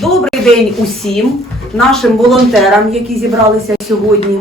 Добрий день усім нашим волонтерам, які зібралися сьогодні.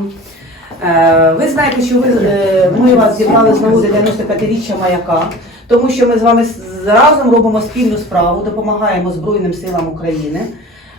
Е, Ви знаєте, що ви, е, ми вас зібрали з нагоди 95-річчя маяка, тому що ми з вами разом робимо спільну справу, допомагаємо Збройним силам України.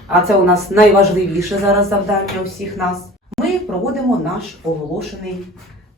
А це у нас найважливіше зараз завдання у всіх нас. Ми проводимо наш оголошений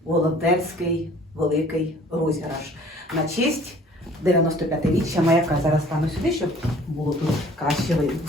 волонтерський великий розіграш на честь 95-річчя маяка. Зараз стану сюди, щоб було тут краще видно.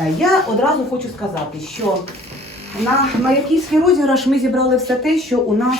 Е, Я одразу хочу сказати, що на маяківський розіграш ми зібрали все те, що у нас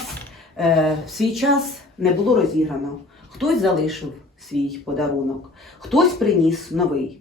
е, в свій час не було розіграно. Хтось залишив свій подарунок, хтось приніс новий.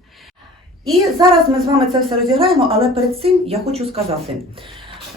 І зараз ми з вами це все розіграємо, але перед цим я хочу сказати.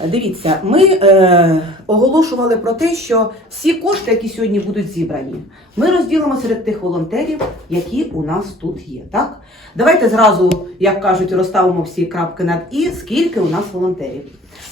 Дивіться, ми е, оголошували про те, що всі кошти, які сьогодні будуть зібрані, ми розділимо серед тих волонтерів, які у нас тут є. Так? Давайте зразу, як кажуть, розставимо всі крапки над і, скільки у нас волонтерів.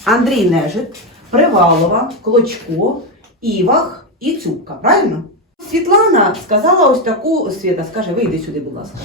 Андрій Нежит, Привалова, Клочко, Івах і Цюбка. Правильно? Світлана сказала ось таку Світа, скаже, вийди сюди, будь ласка.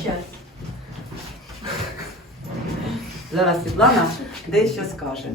Зараз Світлана дещо скаже.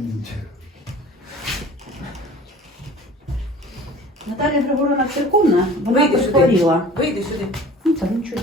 Наталя Григорівна Церковна, вона Вийди сюди. захворіла. Вийди сюди. Ну, та нічого.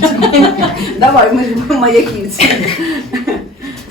Давай, ми ж маяківці.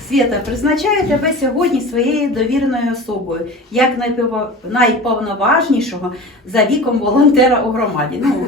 Свята, призначаю тебе сьогодні своєю довіреною особою, як найпова- найповноважнішого за віком волонтера у громаді. Ну,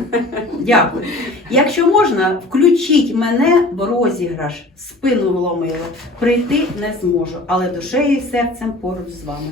дякую. Якщо можна, включіть мене в розіграш, спину вломило. Прийти не зможу, але душею і серцем поруч з вами.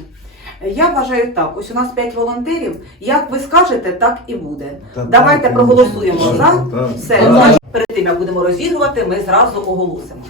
Я вважаю так, ось у нас 5 волонтерів. Як ви скажете, так і буде. Та Давайте так, проголосуємо так, за. так. Все, значить, перед тим як будемо розігрувати, ми зразу оголосимо.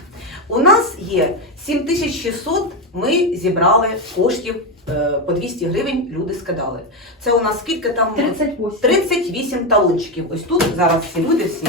У нас є 7600, ми зібрали коштів е, по 200 гривень, люди скидали. Це у нас скільки там? 38. 38 талончиків. Ось тут зараз всі люди всі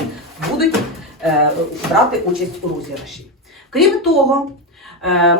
будуть е, брати участь у розіграші. Крім того,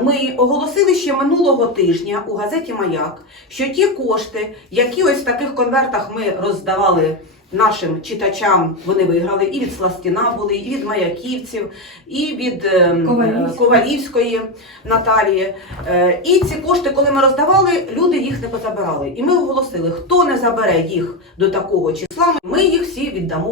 ми оголосили ще минулого тижня у газеті Маяк, що ті кошти, які ось в таких конвертах ми роздавали нашим читачам, вони виграли і від Сластіна були, і від маяківців, і від е, Ковалівської. Ковалівської Наталії. Е, І ці кошти, коли ми роздавали, люди їх не позабирали. І ми оголосили, хто не забере їх до такого числа, ми їх всі віддамо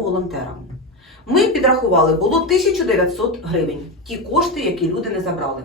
волонтерам. Ми підрахували, було 1900 гривень, ті кошти, які люди не забрали.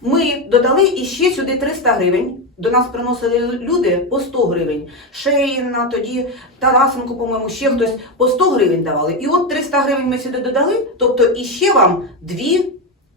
Ми додали іще сюди 300 гривень. До нас приносили люди по 100 гривень. Шейна, тоді Тарасенко, по-моєму, ще хтось по 100 гривень давали. І от 300 гривень ми сюди додали, тобто іще вам 2,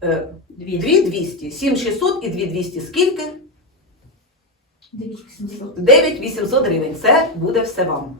е, 2200, 7600 і 2200. Скільки? 9800. 9800 гривень. Це буде все вам.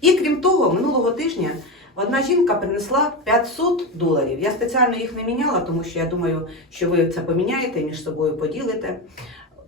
І крім того, минулого тижня одна жінка принесла 500 доларів. Я спеціально їх не міняла, тому що я думаю, що ви це поміняєте між собою поділите.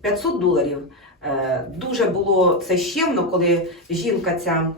500 доларів. Е, Дуже було це щемно, коли жінка ця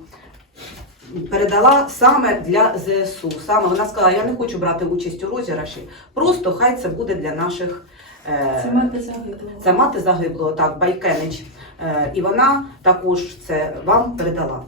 передала саме для ЗСУ. Саме вона сказала, я не хочу брати участь у розіграші, просто хай це буде для наших. е, Це мати загиблого. це мати загиблого, так, Байкенич. Е, і вона також це вам передала.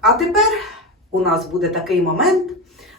А тепер у нас буде такий момент,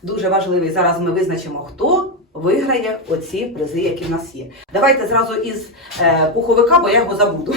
дуже важливий. Зараз ми визначимо, хто виграє оці призи, які в нас є. Давайте зразу із е, пуховика, бо я його забуду.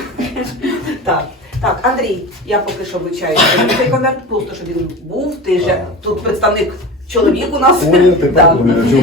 так. Так, Андрій, я поки що вивчаю цей конверт, просто щоб він був. Ти же тут представник чоловік у нас. Ти Так.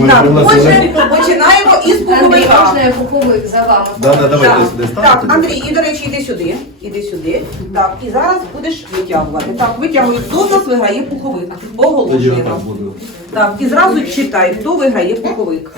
Так, отже, починаємо із Андрій, пуховика. можна я пуховик за вами? Да, да, давай, Так, десь, десь так, тоді. Андрій, і до речі, іди сюди. Іди сюди. Так, і зараз будеш витягувати. Так, витягуй, хто з нас виграє пуховик. Тоді Оголошує отак нам. буду. Так, і зразу читай, хто виграє пуховик.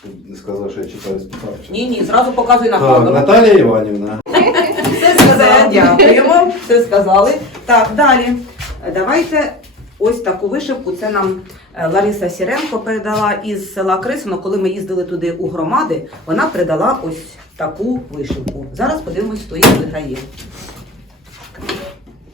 Щоб не сказав, що я читаю спитав. Ні, ні, зразу показуй на Так, камеру. Наталія Іванівна. Все сказали, дякуємо. Все сказали. Так, далі. Давайте ось таку вишивку. Це нам е, Лариса Сіренко передала із села Крисино. Коли ми їздили туди у громади, вона передала ось таку вишивку. Зараз подивимось, хто її виграє.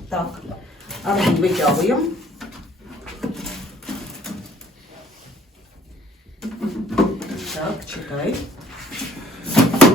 Так, а витягуємо. Так, чекай.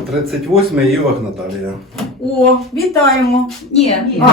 38 Івах Наталія. О, вітаємо. Ні, А,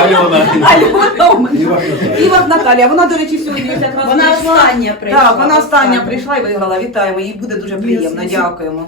Альона. Альона. Іван Наталія. Івак Наталія, вона, до речі, сьогодні якраз вона прийшла. остання прийшла. Так, вона остання прийшла і виграла. Вітаємо, їй буде дуже приємно. Дякуємо.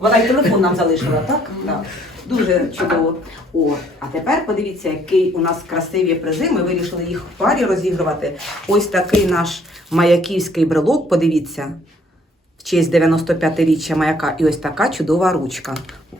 Вона й телефон нам залишила, так? Так. Дуже чудово. О, а тепер подивіться, який у нас красиві призи. Ми вирішили їх в парі розігрувати. Ось такий наш маяківський брелок. Подивіться. Честь 95-річчя маяка. І ось така чудова ручка.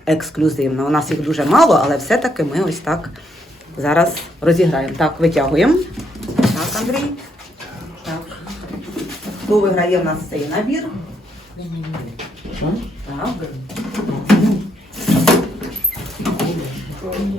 Ексклюзивна. У нас їх дуже мало, але все-таки ми ось так зараз розіграємо. Так, витягуємо. Так, Андрій. Так. Хто виграє в нас цей набір? Так.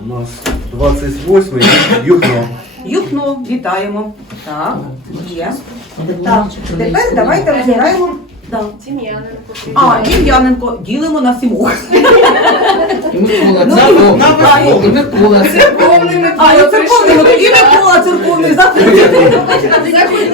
У нас 28-й юхно. Юхно, вітаємо. Так, є. Так, тепер давайте розіграємо. Да. А, Ім'яненко, ділимо на сімох. І Микола, Ну, це на- Бог. І Микола, це А, і церковний, ну тоді Микола церковний, заходьте.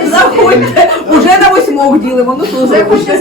Заходьте. Уже на восьмох ділимо. Ну що заходьте,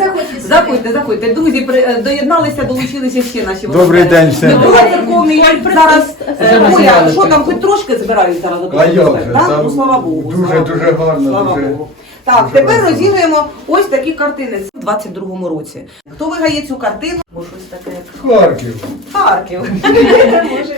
заходьте. Заходьте. Друзі, при- е, доєдналися, долучилися ще наші Добрий волонтери. день всім. Микола церковний зараз. е, Оля, що там, хоч трошки збирають зараз? А як же, Так? там Ну, слава Богу. дуже- слава дуже Богу. гарно, Слава дуже- Богу. Так, дуже тепер гарно. розіграємо ось такі картини у 22-му році. Хто виграє цю картину? Бо щось таке. Харків. Харків.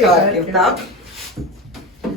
Харків, так.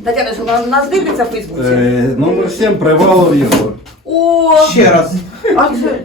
Тетяна, що вона нас дивиться в Фейсбуці? Е, Номер 7 Привалов Єгор. О, Ще раз. а це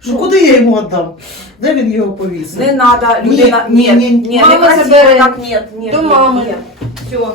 Що куди я йому віддам? Де він його повісив? не треба, людина. Ні, Ні, ні, ні, ні. Мама красиво забере. так, ні, ні. До ні, мами. ні. Все.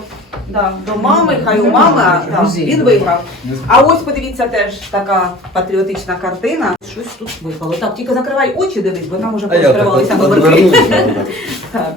Да, до мами, хай у мами, а, да, він виграв. А ось подивіться теж така патріотична картина. Щось тут випало. Так, тільки закривай очі, дивись, бо нам уже А я розкривалися так номерки. Так,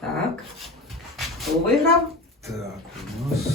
так. Хто виграв? Так, у нас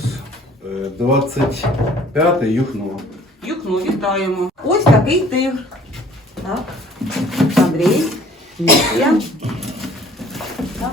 е, 25-й юхно. Юхну вітаємо. Ось такий тигр. Так. Андрій. Місія. Так.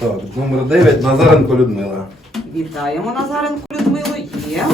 Так, номер 9 Назаренко Людмила. Вітаємо Назаренку Людмилу. Є.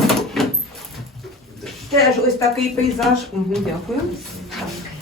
Теж ось такий пейзаж. Угу, дякую.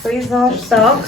Пейзаж. Так.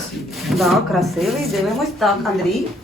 Так, красивий. Дивимось. Так, Андрій. –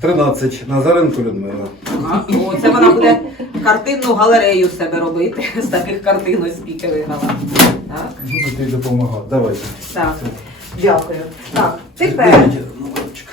13 Назаренко Людмила. Ага. О, це вона буде картинну галерею в себе робити. З таких картин ось скільки виграла. Так. Буду тобі допомагати. Давайте. Так. Дякую. Так, тепер.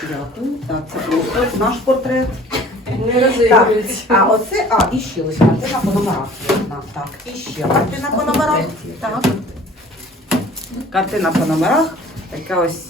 Дякую. Так, це просто наш портрет. Не Так, а оце, а, і ще ось картина по номерах. Так, так, і ще картина по номерах. Так. Картина по номерах. Така ось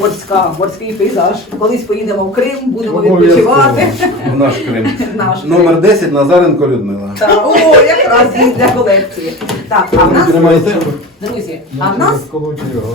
морська, морський пейзаж. Колись поїдемо в Крим, будемо відпочивати. В наш Крим. Наш Крим. Номер 10 Назаренко Людмила. Так, о, якраз для колекції. Так, а в нас, Тримайте. друзі, а в нас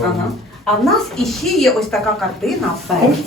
Ага. А в нас іще є ось така картина. Фейс.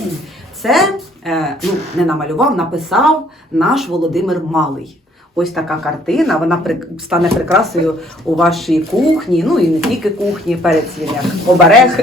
Це е, ну, не намалював, написав наш Володимир Малий. Ось така картина, вона стане прикрасою у вашій кухні, ну і не тільки кухні, перед як оберег.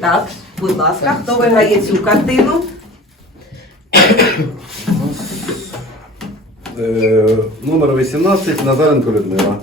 Так, будь ласка, хто виграє цю картину? Е, Номер 18 Назаренко Людмила.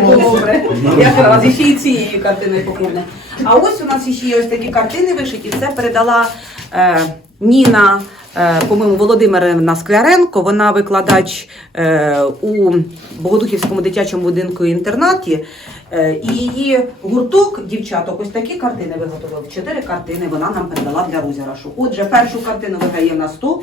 Добре. Якраз і ще й цією картиною поповне. А ось у нас ще є ось такі картини вишиті. Це передала е, Ніна, е, по-моєму, Володимирівна Скляренко. Вона викладач е, у Богодухівському дитячому будинку інтернаті. Е, і її гурток дівчаток ось такі картини виготовив. Чотири картини вона нам передала для розіграшу. Отже, першу картину виграє на 100,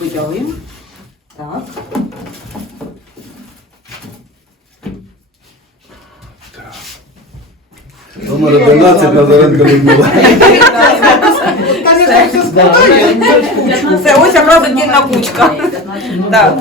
витягуємо. Так. Номер 11 Назаренко Людмила. Це ось якраз отдільна кучка. Так.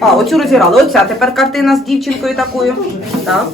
А, оцю розіграли. Оця тепер картина з дівчинкою такою. Так.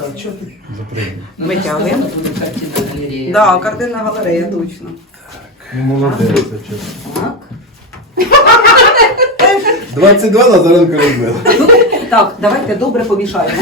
Витягуємо. галерея. Картинна галерея, точно. Молодець. це чесно. Так. 22 Назаренко Людмила. Так, давайте добре помішаємо.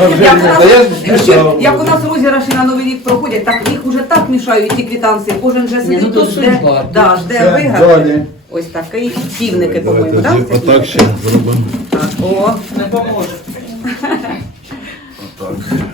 А Як, у нас- як у нас розіграші на Новий рік проходять, так їх уже так мішають ці квітанції. Кожен вже Ні, сидить ну, тут, жде, судьба. да, жде Це виграти. далі. Ось такий півники, по-моєму, так? Давайте отак ще зробимо. О, Не поможе. Так.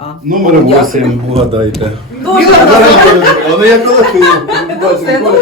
а. Номер 8, угадайте. Дуже Але я колектив. Ну,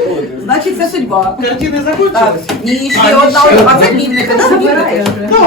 Значить, це судьба. Картини закончились? ні, ще одна. А це півники, да, півники.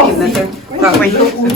Півники. Так,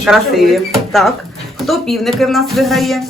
красиві. Так. Хто півники в нас виграє?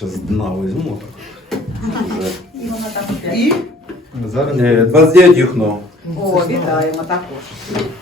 Зараз дна візьму. І Зараз. 29 юхно. О, вітаємо також.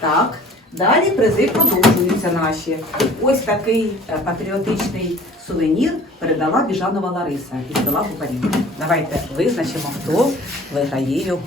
Так. Далі призи продовжуються наші. Ось такий е, патріотичний сувенір передала Біжанова Лариса із села Букарів. Давайте визначимо, хто виграє його.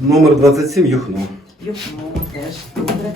Номер 27 юхно. Юхно теж добре.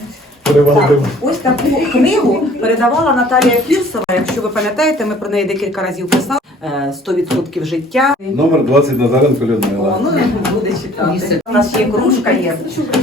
Так, ось таку книгу передавала Наталія Фірсова. Якщо ви пам'ятаєте, ми про неї декілька разів писали. Е, «100% життя. Номер 20 Назаренко О, Людмила. ну буде читати. У нас є кружка є.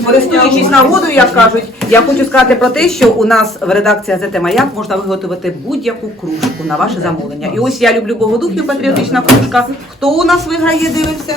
Користуючись нагодою, як кажуть, я хочу сказати про те, що у нас в редакції «Газети Маяк можна виготовити будь-яку кружку на ваше замовлення. І ось я люблю Богодухів, патріотична кружка. Хто у нас виграє, дивимося?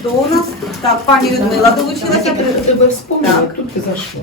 Хто у нас? Так, пані Людмила долучилася. тебе вспомнила, як тут ти зайшла.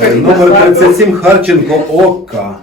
Е, Номер 37 Харченко Ока.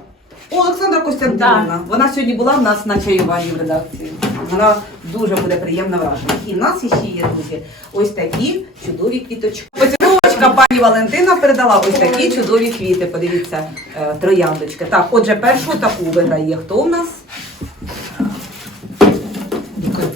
Олександра Костянтинівна. Вона сьогодні була в нас на чаюванні в редакції. Вона дуже буде приємно вражена. І в нас іще є, друзі, ось такі чудові квіточки. Поціновочка пані Валентина передала ось такі чудові квіти. Подивіться, е, трояндочки. Так, отже, першу таку виграє. Хто у нас?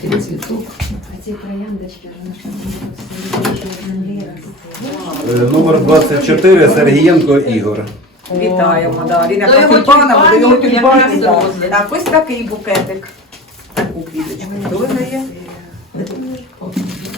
Який цвіток. Ці трояндочки вже Е, Номер 24 Сергієнко Ігор. Вітаємо. Да. Він якраз його тюльпанами, до його тюльпанів да. Так, ось такий букетик. Таку квіточку. Хто виграє?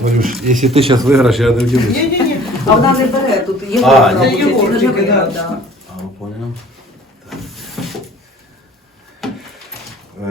Валюш, якщо ти зараз виграш, я не вділюсь. Ні-ні-ні. А вона не бере тут. Є А, вона це робить, його не тільки, бере, да. да. А, понял.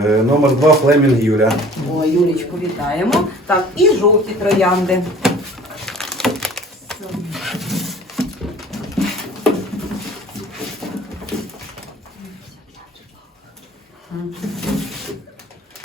Е, Номер 2 Флемінг Юля. О, Юлічку, вітаємо. Так, і жовті троянди.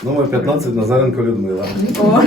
Номер 15 Назаренко Людмила. О,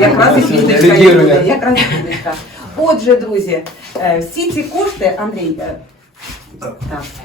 якраз і Лідірує. якраз і. Отже, друзі, е, всі ці кошти, Андрій, е, так,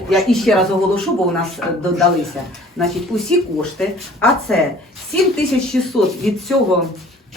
я іще раз оголошу, бо у нас е, додалися. Значить, усі кошти, а це 7600 від цього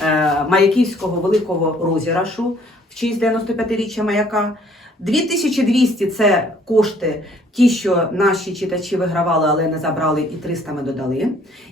е, маяківського великого розіграшу в честь 95-річчя маяка. 2200 це кошти, ті, що наші читачі вигравали, але не забрали, і 300 ми додали.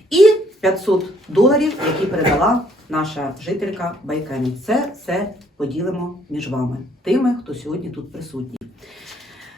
І 500 доларів, які передала наша жителька Байкені. Це все поділимо між вами, тими, хто сьогодні тут присутній.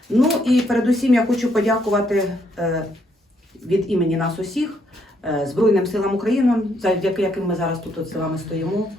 Ну і передусім я хочу подякувати е, від імені нас усіх е, Збройним силам України, завдяки яким ми зараз тут от вами стоїмо.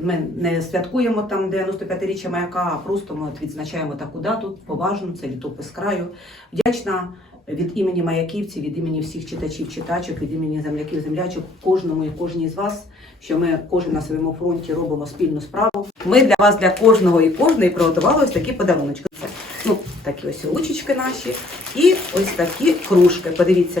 Ми не святкуємо там 95-річчя маяка, а просто ми відзначаємо таку дату поважну, це літопис краю. Вдячна від імені маяківців, від імені всіх читачів, читачок, від імені земляків, землячок, кожному і кожній з вас, що ми кожен на своєму фронті робимо спільну справу. Ми для вас, для кожного і кожної приготували ось такі подаруночки. Це ну такі ось ручечки наші і ось такі кружки. Подивіться,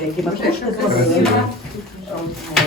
які ми кружки зробили.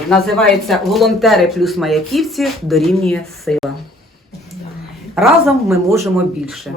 Називається Волонтери плюс маяківці дорівнює сила. Разом ми можемо більше.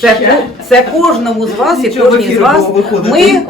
Це, це кожному з вас і кожній з вас. Ми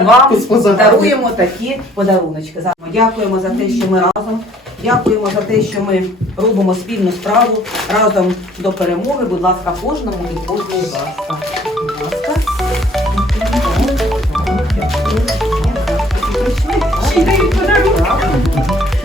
вам даруємо такі подаруночки. Дякуємо за те, що ми разом. Дякуємо за те, що ми робимо спільну справу разом до перемоги. Будь ласка, кожному і кожній з вас.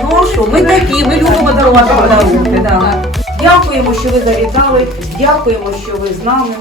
Ну що, ми такі, ми любимо дарувати подарунки. Да. Дякуємо, що ви завітали. Дякуємо, що ви з нами.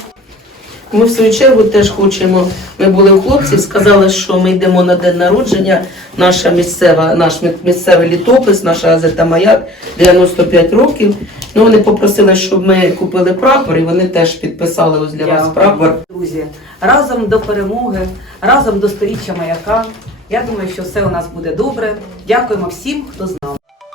Ми в свою чергу теж хочемо. Ми були у хлопців, сказали, що ми йдемо на день народження. Наша місцева, наш місцевий літопис, наша газета Маяк 95 років. Ну вони попросили, щоб ми купили прапор, і вони теж підписали ось для вас прапор. Друзі, разом до перемоги, разом до сторіччя маяка. Я думаю, що все у нас буде добре. Дякуємо всім, хто з нами.